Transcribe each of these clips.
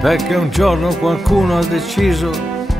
perché un giorno qualcuno ha deciso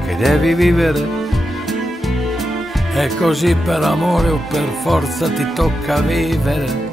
che devi vivere. E così per amore o per forza ti tocca vivere.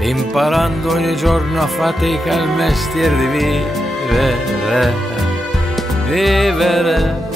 Imparando ogni giorno a fatica il mestiere di vivere. Vivere.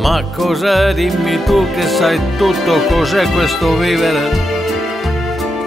Ma cos'è? Dimmi tu che sai tutto cos'è questo vivere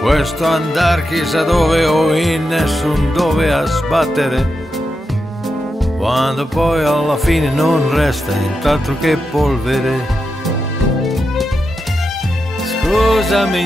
questo andar chissà dove o in nessun dove a sbattere, quando poi alla fine non resta nient'altro che polvere. Scusami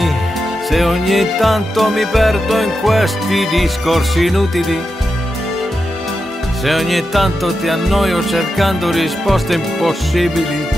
se ogni tanto mi perdo in questi discorsi inutili, se ogni tanto ti annoio cercando risposte impossibili.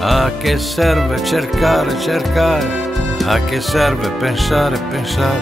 A che serve cercare, cercare? A che serve pensare, pensare?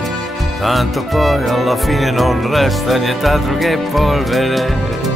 Tanto poi alla fine non resta nient'altro che polvere.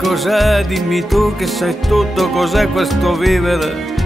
Cos'è? Dimmi tu che sai tutto cos'è questo vivere.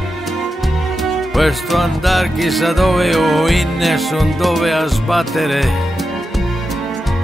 Questo andar chissà dove o in nessun dove a sbattere.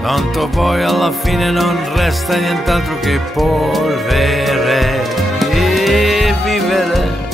Tanto poi alla fine non resta nient'altro che polvere e vivere.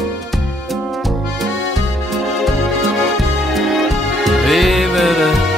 Vivere.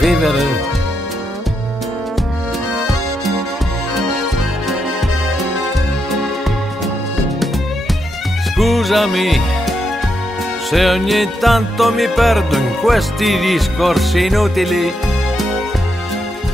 Vivere. Scusami se ogni tanto mi perdo in questi discorsi inutili,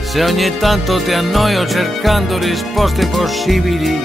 se ogni tanto ti annoio cercando risposte possibili.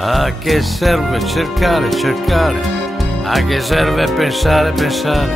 A che serve cercare, cercare? A che serve pensare, pensare?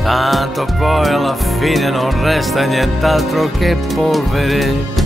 Tanto poi alla fine non resta nient'altro che polvere.